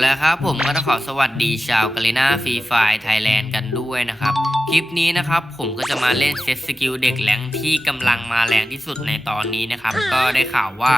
แล้วครับผมก็ต้องขอสวัสดีชาวกาเลนาฟรีไฟไทยแลนด์กันด้วยนะครับ คลิปนี้นะครับผมก็จะมาเล่นเซตสกิลเด็กแหลงที่กำลังมาแรงที่สุดในตอนนี้นะครับ ก็ได้ข่าวว่า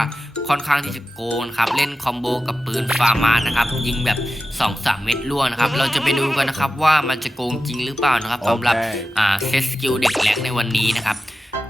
ค่อนข้างที่จะโกงครับ เล่นคอมโบกับปืนฟาร์มานะครับ ยิงแบบ 2-3 เม็ดล่วงนะครับ เราจะไปดูกันนะครับว่ามันจะโกงจริงหรือเปล่านะครับสำหรับอ่าเซตสกิลเด็กแหลกในวันนี้นะครับ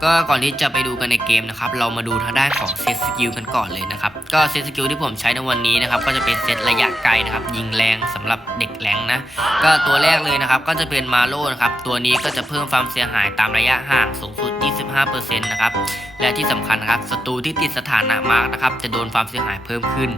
ก็ก่อนที่จะไปดูกันในเกมนะครับ เรามาดูทางด้านของเซตสกิลกันก่อนเลยนะครับ ก็เซตสกิลที่ผมใช้ในวันนี้นะครับ ก็จะเป็นเซตระยะไกลนะครับ ยิงแรงสำหรับเด็กแรงนะ ก็ตัวแรกเลยนะครับ ก็จะเป็นมาโลนะครับ ตัวนี้ก็จะเพิ่มความเสียหายตามระยะห่างสูงสุด 25%นะครับ และที่สำคัญนะครับศัตรูที่ติดสถานะมาร์กนะครับ จะโดนความเสียหายเพิ่มขึ้น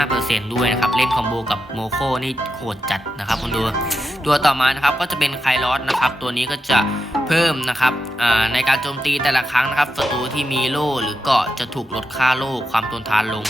5%ด้วยนะครับ เล่นคอมโบกับโมโคนี่โหดจัดนะครับคุณดูตัวต่อมานะครับก็จะเป็นไคลอสนะครับ ตัวนี้ก็จะเพิ่มนะครับในการโจมตีแต่ละครั้งนะครับศัตรูที่มีโล่หรือเกาะจะถูกลดค่าโล่ความทนทานลง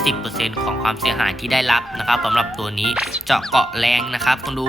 120%ของความเสียหายที่ได้รับนะครับสำหรับตัวนี้เจาะเกาะแรงนะครับคุณดู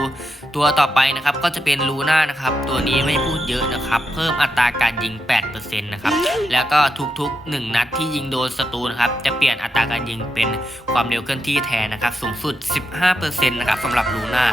ตัวต่อไปนะครับก็จะเป็นลูน่านะครับ ตัวนี้ไม่พูดเยอะนะครับ เพิ่มอัตราการยิง8%นะครับ แล้วก็ทุกๆ 1 นัดที่ยิงโดนศัตรูนะครับ จะเปลี่ยนอัตราการยิงเป็นความเร็วเคลื่อนที่แทนนะครับ สูงสุด 15%นะครับสำหรับลูน่า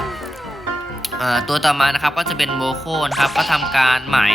ตัวต่อมานะครับก็จะเป็นโมโคนะครับก็ทำการหมาย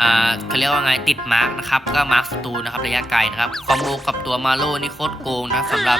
อ่เขาเรียกว่าไงติดมาร์กนะครับก็มาร์กศัตรูนะครับระยะไกลนะครับคอมโบกับตัวมาโลนี่โคตรโกงนะสำหรับ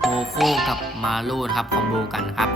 โมโคกับมาโลนะครับคอมโบกันนะครับ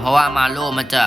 เพราะว่ามาโลมันจะ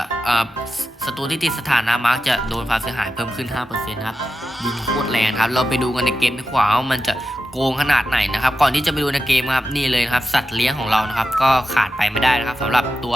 ศัตรูที่ติดสถานะมาร์กจะโดนความเสียหายเพิ่มขึ้น5%นะครับยิงโคตรแรงครับ เราไปดูกันในเกมดีกว่าว่ามันจะโกงขนาดไหนนะครับ ก่อนที่จะไปดูในเกมครับนี่เลยครับ สัตว์เลี้ยงของเรานะครับ ก็ขาดไปไม่ได้นะครับสำหรับตัว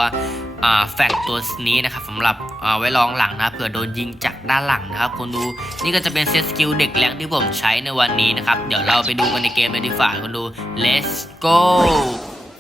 แฟกตัวนี้นะครับสำหรับไว้รองหลังนะเผื่อโดนยิงจากด้านหลังนะครับคนดูนี่ก็จะเป็นเซตสกิลเด็กแรงที่ผมใช้ในวันนี้นะครับเดี๋ยวเราไปดูกันในเกมเลยดีกว่าคนดู let's go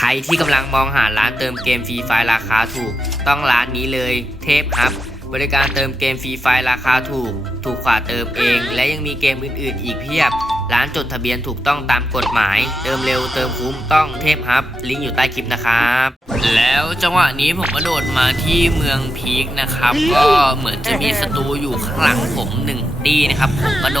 ใครที่กำลังมองหาร้านเติมเกมฟรีไฟล์ราคาถูก ต้องร้านนี้เลยเทพครับ บริการเติมเกมฟรีไฟล์ราคาถูก ถูกกว่าเติมเอง และยังมีเกมอื่นๆ อีกเพียบ ร้านจดทะเบียนถูกต้องตามกฎหมาย เติมเร็วเติมคุ้มต้องเทพฮับ ลิงก์อยู่ใต้คลิปนะครับ แล้วจังหวะนี้ผมก็โดดมาที่เมืองพีคนะครับ ก็เหมือนจะมีศัตรูอยู่ข้างหลังผมหนึ่งตีนะครับ ผมก็โด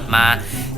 ดมา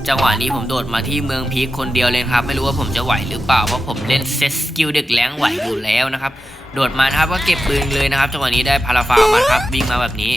จังหวะนี้ผมโดดมาที่เมืองพีคคนเดียวเลยครับ ไม่รู้ว่าผมจะไหวหรือเปล่าเพราะผมเล่นเซตสกิลเด็กแรงไหวอยู่แล้วนะครับ โดดมานะครับก็เก็บปืนเลยนะครับ จังหวะนี้ได้พาราฟาวมาครับวิ่งมาแบบนี้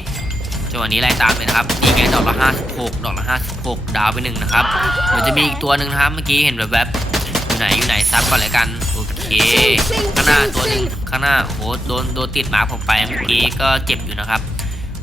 จังหวะนี้ไล่ตามเลยนะครับดีไงดอกละ56ดอกละ56ดาวไปหนึ่งนะครับเหมือนจะมีอีกตัวหนึ่งนะครับเมื่อกี้เห็นแบบแบบอยู่ไหนอยู่ไหนซับก่อนเลยกันโอเคข้างหน้าตัวหนึ่งข้างหน้าโอ้โหโดนโดนติดหมาผมไปเมื่อกี้ก็เจ็บอยู่นะครับ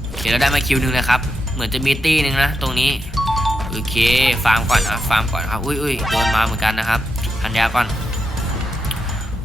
โอเคเราได้มาคิวหนึ่งนะครับเหมือนจะมีตี้หนึ่งนะตรงนี้ โอเค ฟาร์มก่อนนะฟาร์มก่อนครับ อุ้ยอุ้ยโดนมาเหมือนกันนะครับพันยาก่อน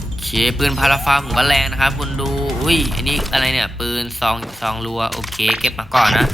โอเค ปืนพาราฟาผมก็แรงนะครับคุณดู อุ้ย อันนี้อะไรเนี่ย ปืนซองซองรัว โอเค เก็บมาก่อนนะ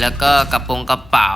แล้วก็กระโปรงกระเป๋า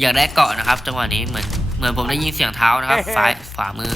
อยากได้เกาะนะครับ จังหวะนี้เหมือนเหมือนผมได้ยินเสียงเท้านะครับซ้ายขวามือ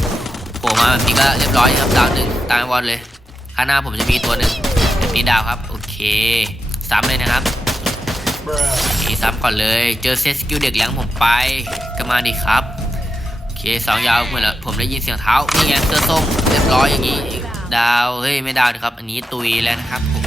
โผล่มาแบบนี้ก็เรียบร้อยครับดาวหนึ่งตามวอลเลยข้างหน้าผมจะมีตัวหนึ่งแบบนี้ดาวครับ โอเคซ้ำเลยนะครับ นี่ซ้ำก่อนเลย เจอเซตสกิลเด็กเลี้ยงผมไปก็มาดีครับโอเคสองยาวเหมือนละผมได้ยินเสียงเท้านี่ไงเสื้อส้มเรียบร้อยอย่างนี้ดาวเฮ้ยไม่ดาวนะครับ อันนี้ตุยแล้วนะครับผม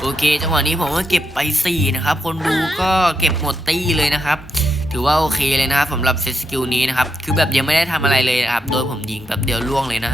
โอเคจังหวะนี้ผมก็เก็บไป 4 นะครับ คนดูก็เก็บหมดตี้เลยนะครับ ถือว่าโอเคเลยนะครับสำหรับเซตสกิลนี้นะครับ คือแบบยังไม่ได้ทำอะไรเลยนะครับ โดยผมยิงแบบเดียวล่วงเลยนะ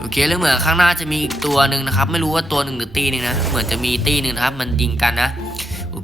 โอเคแล้วเหมือนข้างหน้าจะมีอีกตัวหนึ่งนะครับ ไม่รู้ว่าตัวหนึ่งหรือตีหนึ่งนะ เหมือนจะมีตีหนึ่งนะครับ มันยิงกันนะ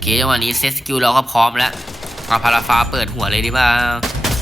เคจังหวะนี้เซตสกิลเราก็พร้อมแล้วเอาพาราฟ้าเปิดหัวเลยดีบ้า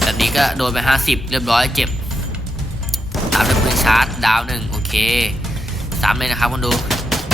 แบบนี้ก็โดนไป 50 เรียบร้อยเจ็บตามด้วยปืนชาร์จดาวหนึ่งโอเคสามเลยนะครับคุณดู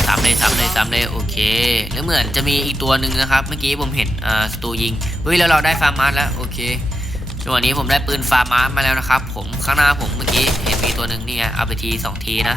สามเลยสามเลยสามเลยโอเคแล้วเหมือนจะมีอีกตัวหนึ่งนะครับ เมื่อกี้ผมเห็นอ่าสตูยิงเฮ้ยแล้วเราได้ฟาร์มาร์แล้วโอเคจังหวะนี้ผมได้ปืนฟาร์มาร์มาแล้วนะครับ ผมข้างหน้าผมเมื่อกี้เห็นมีตัวหนึ่งนี่ไงเอาไปทีสองทีนะ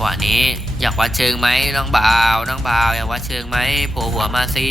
วันนี้อยากวัดเชิงไหมน้องบ่าวน้องบ่าว อยากวัดเชิงไหมโผล่หัวมาสิ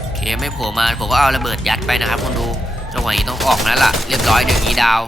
โอเคไม่โผล่มาผมก็เอาระเบิดยัดไปนะครับคนดูจังหวะนี้ต้องออกแล้วล่ะ เรียบร้อยเดี๋ยวนี้ดาว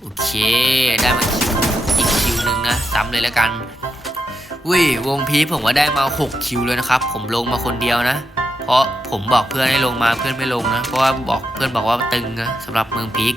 โอเคได้มาคิวอีกคิวหนึ่งนะซ้ำเลยแล้วกันอุ้ยวงพีผมก็ได้มา 6 คิวเลยนะครับ ผมลงมาคนเดียวนะ เพราะผมบอกเพื่อนให้ลงมาเพื่อนไม่ลงนะ เพราะว่าบอกเพื่อนบอกว่าตึงนะสำหรับเมืองพีค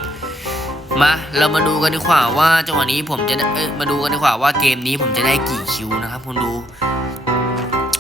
มาเรามาดูกันดีกว่าว่าจังหวะนี้ผมจะเอ้ยมาดูกันดีกว่าว่าเกมนี้ผมจะได้กี่คิวนะครับคุณดู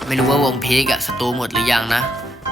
ไม่รู้ว่าวงเพกอะสตูหมดหรือยังนะ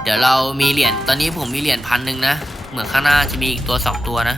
เดี๋ยวเรามีเหรียญตอนนี้ผมมีเหรียญพันหนึ่งนะ เหมือนข้างหน้าจะมีอีกตัวสองตัวนะ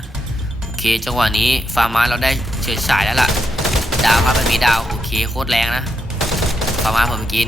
โอเคจังหวะนี้ฟาร์มาเราได้เฉิดฉายแล้วล่ะ ดาวครับมันมีดาวโอเคโคตรแรงนะฟาร์มาผมกิน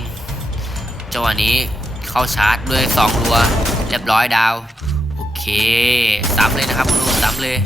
จังหวะนี้เข้าชาร์จด้วยสองรัวเรียบร้อยดาวโอเคซ้ำเลยนะครับคุณดูซ้ำเลย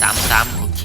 ซ้ำซ้ำโอเค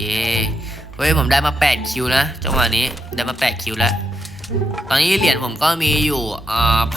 เฮ้ยผมได้มา 8 คิวนะจังหวะนี้ได้มา 8 คิวแล้ว ตอนนี้เหรียญผมก็มีอยู่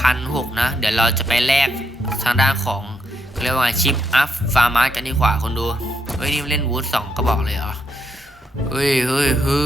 พันหกนะ เดี๋ยวเราจะไปแลกทางด้านของเรียกว่าชิปอัพฟาร์มากันดีกว่าคนดู เฮ้ยนี่เล่นวูดสองก็บอกเลยเหรอ เฮ้ยเฮ้ยเฮ้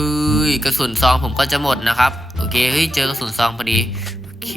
ยกระสุนซองผมก็จะหมดนะครับ โอเค เฮ้ยเจอกระสุนซองพอดี โอเค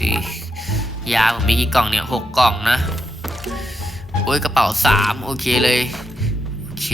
ทียาผมมีกี่กล่องเนี่ยหกกล่องนะโอ้ยกระเป๋าสามโอเคเลย เค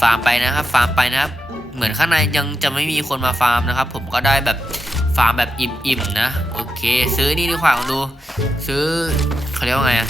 ฟาร์มไปนะครับฟาร์มไปนะครับ เหมือนข้างในยังจะไม่มีคนมาฟาร์มนะครับ ผมก็ได้แบบฟาร์มแบบอิ่มๆนะโอเค ซื้อนี่ดีกว่าคุณดู ซื้อเขาเรียกว่าไงอะ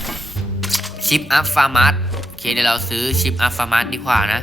ชิปอัพฟาร์มัสโอเคเดี๋ยวเราซื้อชิปอัพฟาร์มัสดีกว่านะ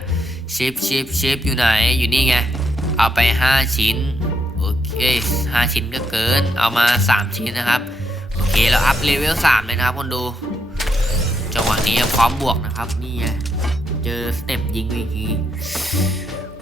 ชิปชิปชิปอยู่ไหนอยู่นี่ไงเอาไป 5 ชิ้นโอเค5ชิ้นก็เกินเอามา 3 ชิ้นนะครับโอเคเราอัพเลเวล3เลยนะครับคนดูจังหวะนี้พร้อมบวกนะครับนี่ไง เจอสเต็ปยิงอีกที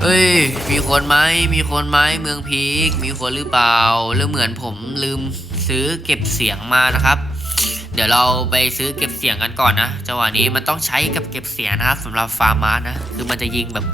เฮ้ย มีคนไหมมีคนไหมเมืองพีกมีคนหรือเปล่า หรือเหมือนผมลืมซื้อเก็บเสียงมานะครับ เดี๋ยวเราไปซื้อเก็บเสียงกันก่อนนะจังหวะนี้มันต้องใช้กับเก็บเสียงนะครับสำหรับฟาร์มานะ คือมันจะยิงแบบ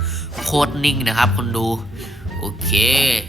โคตรนิ่งนะครับคนดู โอเค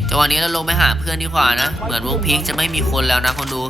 จังหวะนี้เราลงไปหาเพื่อนดีกว่านะ เหมือนวงพีคจะไม่มีคนแล้วนะคนดู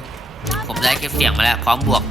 ผมได้เก็บเสียงมาแล้วพร้อมบวก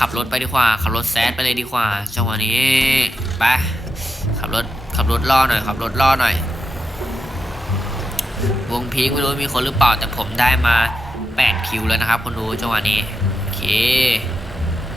ขับรถไปดีกว่า ขับรถแซดไปเลยดีกว่าจังหวะนี้ไปขับรถขับรถล่อหน่อยขับรถล่อหน่อย วงพีคไม่รู้มีคนหรือเปล่าแต่ผมได้มา 8 คิวแล้วนะครับคนดูจังหวะนี้โอเค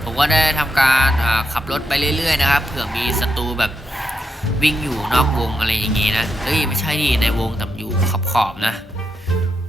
ผมก็ได้ทำการขับรถไปเรื่อยๆนะครับเผื่อมีศัตรูแบบวิ่งอยู่นอกวงอะไรอย่างงี้นะเฮ้ยไม่ใช่ดิในวงแต่อยู่ขอบๆนะ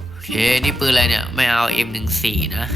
โอเคนี่ปืนอะไรเนี่ยไม่เอา M14 นะ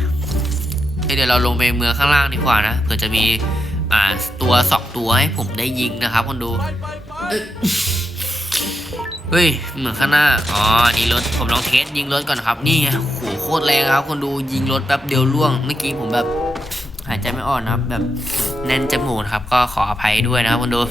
เเดี๋ยวเราลงไปเมืองข้างล่างดีกว่านะเผื่อจะมีอ่าตัวสองตัวให้ผมได้ยิงนะครับคนดูเฮ้ยเหมือนข้างหน้าอ๋อนี่รถผมลองเทสยิงรถก่อนครับ นี่โหโคตรแรงครับ คนดูยิงรถแป๊บเดียวล่วงเมื่อกี้ผมแบบหายใจไม่ออกนะครับ แบบแน่นจมูกครับ ก็ขออภัยด้วยนะครับคนดู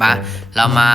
มาเรามา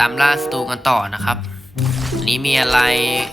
ตามล่าสตูกันต่อนะครับนี้มีอะไร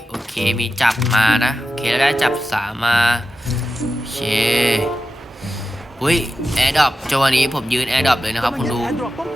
โอเคมีจับมานะ โอเคแล้วได้จับสามา โอเคอุ้ยแอร์ดรอปจังหวะนี้ผมยืนแอร์ดรอปเลยนะครับคุณดู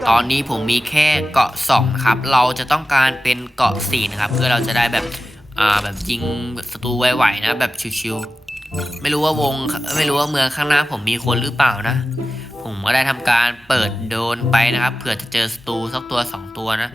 ตอนนี้ผมมีแค่เกาะ2นะครับ เราจะต้องการเป็นเกาะ4นะครับ เพื่อเราจะได้แบบ อ่า แบบยิงศัตรูไวๆนะ แบบชิวๆ ไม่รู้ว่าวง ไม่รู้ว่าเมืองข้างหน้าผมมีคนหรือเปล่านะ ผมก็ได้ทำการเปิดโดนไปนะครับ เผื่อจะเจอศัตรูสักตัวสองตัวนะ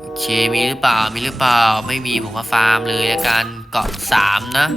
โอเค มีหรือเปล่า มีหรือเปล่า ไม่มีผมก็ฟาร์มเลยละกัน เกาะสามนะ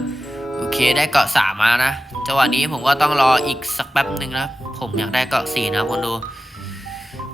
เคได้เกาะสามมานะจังหวะนี้ผมก็ต้องรออีกสักแป๊บหนึ่งนะผมอยากได้เกาะสี่นะคนดู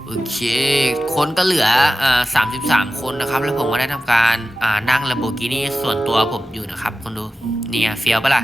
โอเค คนก็เหลืออ่าสามสิบสามคนนะครับ แล้วผมก็ได้ทำการอ่านั่ง Lamborghini ส่วนตัวผมอยู่นะครับคนดูเนี่ยเฟียวปะล่ะ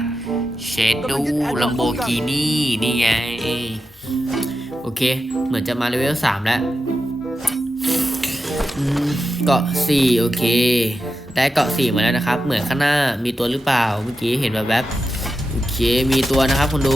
เชดดู Lamborghini นี่ไงโอเค เหมือนจะมาเลเวลสามแล้วเกาะสี่โอเค ได้เกาะสี่มาแล้วนะครับ เหมือนข้างหน้ามีตัวหรือเปล่า เมื่อกี้เห็นแบบแบบโอเค มีตัวนะครับคนดู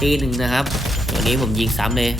ตีหนึ่งนะครับ ตัวนี้ผมยิงซ้ำเลย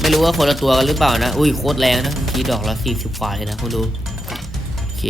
ไม่รู้ว่าคนละตัวกันหรือเปล่านะ อุ้ยโคตรแรงนะเมื่อกี้ดอกละสี่สิบกว่าเลยนะคนดูโอเค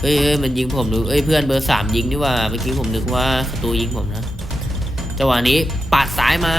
เฮ้ยเฮ้ยมันยิงผมดูเอ้ยเพื่อนเบอร์สามยิงนี่ว่าเมื่อกี้ผมนึกว่าศัตรูยิงผมนะจังหวะนี้ปาดซ้ายมา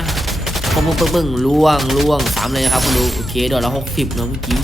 ปึ้งปึ้งปึ้งปึ้งล่วงล่วงสามเลยนะครับคุณดูโอเคดอกละหกสิบเนาะเมื่อกี้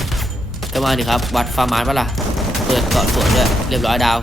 ก็มาดิครับ วัดฟาร์มาร์ปะล่ะ เปิดเกาะสวนด้วย เรียบร้อยดาว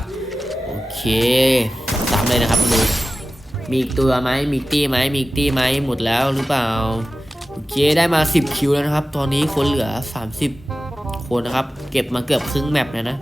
โอเคสามเลยนะครับคุณดูมีอีกตัวไหมมีตี้ไหมมีตี้ไหมหมดแล้วหรือเปล่า โอเค ได้มา 10 คิวแล้วนะครับ ตอนนี้คนเหลือ 30 คนนะครับ เก็บมาเกือบครึ่งแมปเลยนะ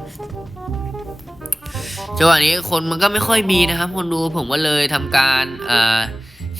จังหวะนี้คนมันก็ไม่ค่อยมีนะครับ คนดูผมก็เลยทำการอ่อ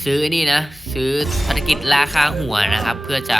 ซื้อนี่นะ ซื้อภารกิจล่าคาหัวนะครับ เพื่อจะ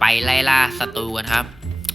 ไปไล่ล่าศัตรูกันครับ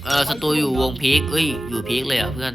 เออศัตรูอยู่วงพีคเอ้ย อยู่พีคเลยเหรอเพื่อน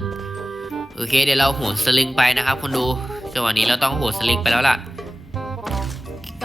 โอเค เดี๋ยวเราโหนสลิงไปนะครับคนดูจังหวะนี้เราต้องโหนสลิงไปแล้วล่ะ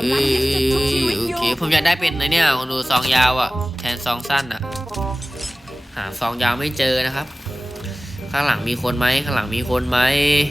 เอ้ยโอเค ผมอยากได้เป็นนะเนี่ยคนดูซองยาวอะ แทนซองสั้นอะ หาซองยาวไม่เจอนะครับ ข้างหลังมีคนไหมข้างหลังมีคนไหม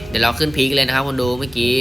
เดี๋ยวเราขึ้นพีคเลยนะครับคนดูเมื่อกี้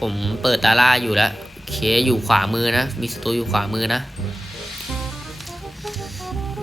ผมเปิดตาล่าอยู่แล้วโอเคอยู่ขวามือนะ มีศัตรูอยู่ขวามือนะ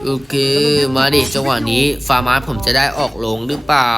โอเค มาดิจังหวะนี้ฟาร์มาสผมจะได้ออกลงหรือเปล่า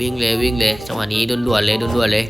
วิ่งเลยวิ่งเลยจังหวะนี้ด่วนๆเลยด่วนๆเลย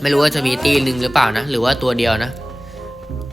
ไม่รู้ว่าจะมีตีหนึ่งหรือเปล่านะ หรือว่าตัวเดียวนะ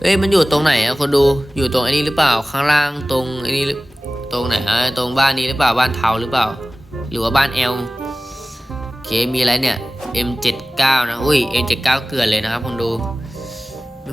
เอ้ยมันอยู่ตรงไหนอะคนดูอยู่ตรงไอ้นี้หรือเปล่าข้างล่างตรงไอ้นี้หรือตรงไหนอะตรงบ้านนี้หรือเปล่าบ้านเทาหรือเปล่า หรือว่าบ้านแอลโอเคมีอะไรเนี่ย M79 นะอุ้ย M79 เกลือนเลยนะครับคนดู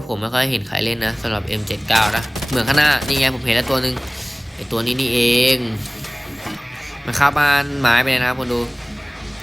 ผมไม่ค่อยเห็นใครเล่นนะสำหรับ M79 นะเหมือนข้างหน้านี่ไงผมเห็นแล้วตัวหนึ่งไอตัวนี้นี่เอง มันเข้าบ้านไม้ไปเลยนะครับคนดู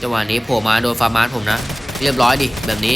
จังหวะนี้โผล่มาโดนฟาร์มาสผมนะ เรียบร้อยดิแบบนี้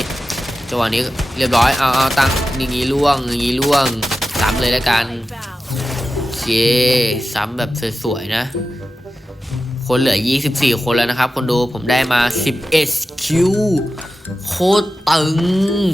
จังหวะนี้เรียบร้อยเอาเอาตั้งอย่างงี้ล่วงอย่างงี้ล่วงซ้ำเลยแล้วกันโอเคซ้ำแบบสวยๆนะ คนเหลือ 24 คนแล้วนะครับ คนดูผมได้มา11คิว โคตรตึง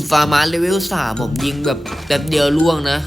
ฟาร์มาเลเวล3ผมยิงแบบแป๊บเดียวล่วงนะ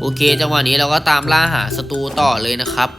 โอเค จังหวะนี้เราก็ตามล่าหาศัตรูต่อเลยนะครับ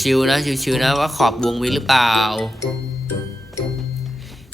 ชิวๆนะ ชิวๆนะว่าขอบวงมีหรือเปล่า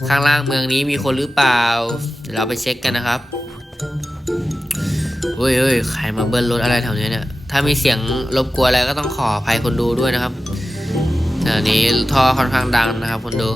ข้างล่างเมืองนี้มีคนหรือเปล่าเดี๋ยวเราไปเช็คกันนะครับเฮ้ยเฮ้ยใครมาเบิ้ลรถอะไรแถวนี้เนี่ย ถ้ามีเสียงรบกวนอะไรก็ต้องขออภัยคนดูด้วยนะครับแถวนี้ท่อค่อนข้างดังนะครับคนดู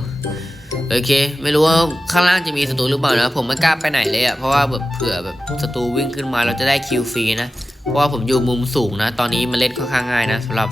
โอเค ไม่รู้ว่าข้างล่างจะมีศัตรูหรือเปล่านะ ผมไม่กล้าไปไหนเลยอะ่ะ เพราะว่าแบบเผื่อแบบศัตรูวิ่งขึ้นมาเราจะได้คิวฟรีนะ เพราะว่าผมอยู่มุมสูงนะ ตอนนี้มันเล่นค่อนข้างง่ายนะสำหรับ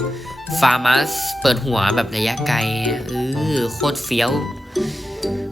ฟาร์มัสเปิดหัวแบบระยะไกลเออโคตรเฟี้ยว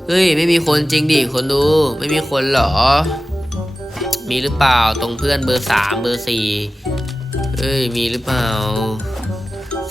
เฮ้ย ไม่มีคนจริงดิคนดู ไม่มีคนเหรอ มีหรือเปล่าตรงเพื่อนเบอร์สามเบอร์สี่เฮ้ย มีหรือเปล่า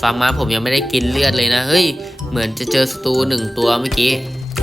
ฟาร์มาผมยังไม่ได้กินเลือดเลยนะ เฮ้ย เหมือนจะเจอสตูหนึ่งตัวเมื่อกี้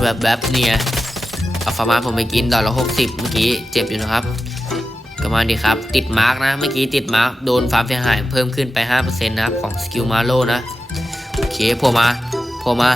แบบแบบเนี่ยเอาฟาร์มาผมไปกินดอกละหกสิบเมื่อกี้เจ็บอยู่นะครับก็มาดิครับ ติดมาร์กนะ เมื่อกี้ติดมาร์กโดนฟาร์มเสียหายเพิ่มขึ้นไป 5%นะครับของสกิลมาโลนะ โอเคผล่มาผล่มา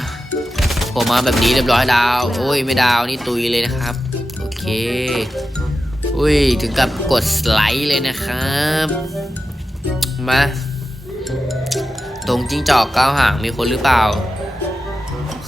ผมมาแบบนี้เรียบร้อยดาว โอ้ย ไม่ดาวนี่ตุยเลยนะครับ โอเค อุ้ย ถึงกับกดสไลด์เลยนะครับ มา ตรงจิ้งจอกก้าวหางมีคนหรือเปล่า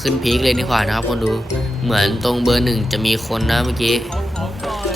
ขึ้นพีคเลยดีกว่านะครับ คนดูเหมือนตรงเบอร์หนึ่งจะมีคนนะเมื่อกี้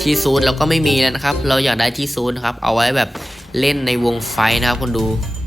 ที่ซูดเราก็ไม่มีแล้วนะครับ เราอยากได้ที่ซูดนะครับ เอาไว้แบบเล่นในวงไฟนะครับ คนดู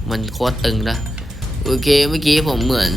มันโคตรตึงนะโอเคเมื่อกี้ผมเหมือน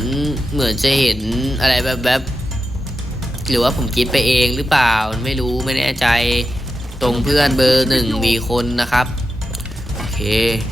เหมือนจะเห็นอะไรแบบแบบๆหรือว่าผมคิดไปเองหรือเปล่าไม่รู้ไม่แน่ใจตรงเพื่อนเบอร์หนึ่งมีคนนะครับโอเค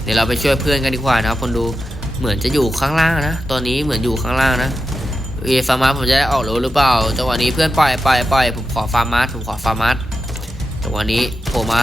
เดี๋ยวเราไปช่วยเพื่อนกันดีกว่านะครับ คนดูเหมือนจะอยู่ข้างล่างนะตอนนี้เหมือนอยู่ข้างล่างนะ เอฟาร์มาสผมจะได้ออกรถหรือเปล่าจังหวะนี้เพื่อนปล่อยปล่อยปล่อยผมขอฟาร์มาสผมขอฟาร์มาสจังหวะนี้ผมมา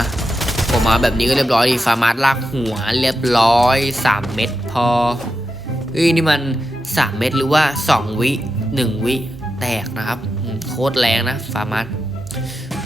ผมมาแบบนี้ก็เรียบร้อยดีฟาร์มาสลากหัวเรียบร้อยสามเม็ดพอเอ้ยนี่มัน 3 เม็ดหรือว่า 2 วิ 1 วิแตกนะครับโคตรแรงนะฟาร์มัส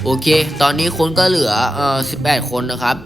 โอเค ตอนนี้คนก็เหลือเอ่อ18 คนนะครับ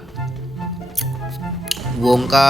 วงก็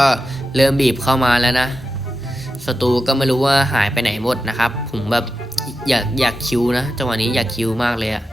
เริ่มบีบเข้ามาแล้วนะ ศัตรูก็ไม่รู้ว่าหายไปไหนหมดนะครับ ผมแบบอยากอยากคิวนะจังหวะนี้อยากคิวมากเลยอะ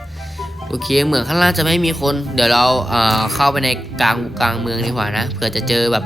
โอเคเหมือนข้างล่างจะไม่มีคน เดี๋ยวเราเอ่อเข้าไปในกลางกลางเมืองดีกว่านะเผื่อจะเจอแบบ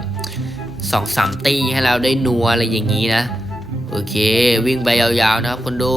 สองสามตีให้เราได้นัวอะไรอย่างนี้นะโอเค วิ่งไปยาวๆนะครับคนดู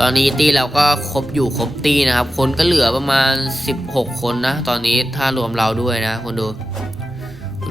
ตอนนี้ตีเราก็ครบอยู่ครบตีนะครับ คนก็เหลือประมาณ 16 คนนะ ตอนนี้ถ้ารวมเราด้วยนะ คนดู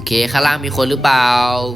เคข้างล่างมีคนหรือเปล่า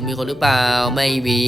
มีคนหรือเปล่า ไม่มี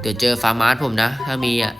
เดี๋ยวเจอฟาร์มาร์สผมนะ ถ้ามีอะ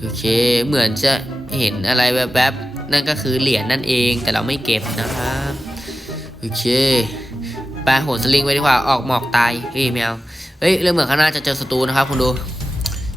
โอเค เหมือนจะเห็นอะไรแวบๆ นั่นก็คือเหรียญนั่นเอง แต่เราไม่เก็บนะครับ โอเคไปโหนสลิงไปดีกว่า ออกหมอกตาย เฮ้ยแมว เฮ้ย เรื่องเหมือนข้างหน้าจะเจอศัตรูนะครับคุณดู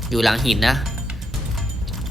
อยู่หลังหินนะ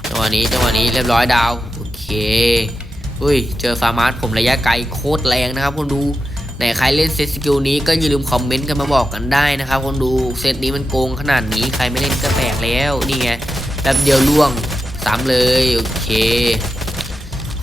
จังหวะนี้ จังหวะนี้เรียบร้อยดาว โอเค อุ้ย เจอฟาร์มาร์สผมระยะไกลโคตรแรงนะครับคุณดู ไหนใครเล่นเซตสกิลนี้ก็อย่าลืมคอมเมนต์กันมาบอกกันได้นะครับคุณดูเซตนี้มันโกงขนาดนี้ใครไม่เล่นก็แตกแล้วนี่ไงแป๊บเดียวล่วงซ้ำเลยโอเค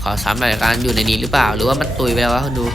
ขอซ้ำหน่อยกันอยู่ในนี้หรือเปล่า หรือว่ามันตุยไปแล้ววะคุณดู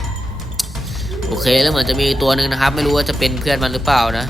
โอเคแล้วเหมือนจะมีตัวหนึ่งนะครับ ไม่รู้ว่าจะเป็นเพื่อนมันหรือเปล่านะ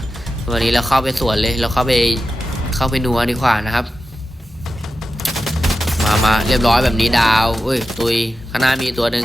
วันนี้เราเข้าไปสวนเลยเราเข้าไปเข้าไปนัวดีกว่านะครับ มามาเรียบร้อยแบบนี้ดาวเอ้ยตุยข้างหน้ามีตัวหนึ่ง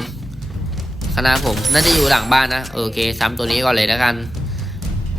ข้างหน้าผมน่าจะอยู่หลังบ้านนะโอเคซ้ำตัวนี้ก่อนเลยแล้วกัน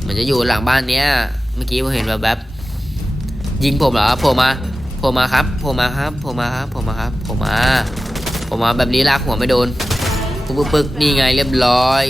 เหมือนจะอยู่หลังบ้านเนี้ยเมื่อกี้ผมเห็นแบบแบบยิงผมเหรอผล่มาผล่มาครับผล่มาครับผล่มาครับผล่มาครับผล่มาผล่มาแบบนี้ลากหัวไม่โดนปึ๊กปึ๊กนี่ไงเรียบร้อย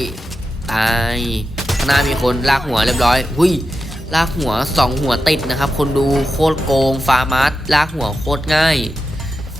ตายข้างหน้ามีคนลากหัวเรียบร้อยหุยลากหัวสองหัวติดนะครับ คนดูโคตรโกงฟาร์มัสลากหัวโคตรง่าย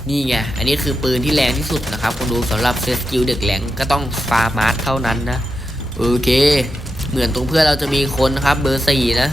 นี่ไง อันนี้คือปืนที่แรงที่สุดนะครับคนดูสำหรับเซสกิลเด็กแหลงก็ต้องฟาร์มัสเท่านั้นนะ โอเค เหมือนตรงเพื่อนเราจะมีคนนะครับเบอร์สี่นะ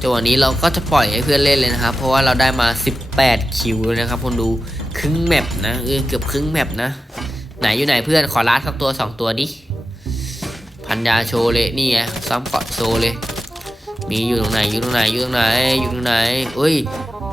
จังหวะนี้เราก็จะปล่อยให้เพื่อนเล่นเลยนะครับ เพราะว่าเราได้มา 18 คิวแล้วนะครับคนดูครึ่งแมปนะเออเกือบครึ่งแมปนะ ไหนอยู่ไหนเพื่อนขอลัดสักตัวสองตัวดิพันยาโชเลยนี่ไงซ้ำเกาะโชเลย มีอยู่ตรงไหนอยู่ตรงไหนอยู่ตรงไหนอยู่ตรงไหนเอ้ย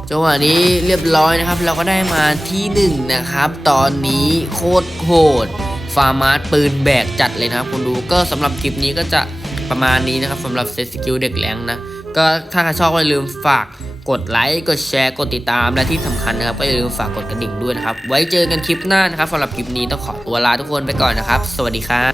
จังหวะนี้เรียบร้อยนะครับ เราก็ได้มาที่หนึ่งนะครับ ตอนนี้โคตรโหดฟาร์มาร์ปืนแบกจัดเลยนะครับคุณดูก็สำหรับคลิปนี้ก็จะประมาณนี้นะครับสำหรับเซตสกิลเด็กแรงนะ ก็ถ้าใครชอบก็อย่าลืมฝากกดไลค์กดแชร์กดติดตามและที่สำคัญนะครับ ก็อย่าลืมฝากกดกระดิ่งด้วยนะครับ ไว้เจอกันคลิปหน้านะครับสำหรับคลิปนี้ต้องขอตัวลาทุกคนไปก่อนนะครับ สวัสดีครับ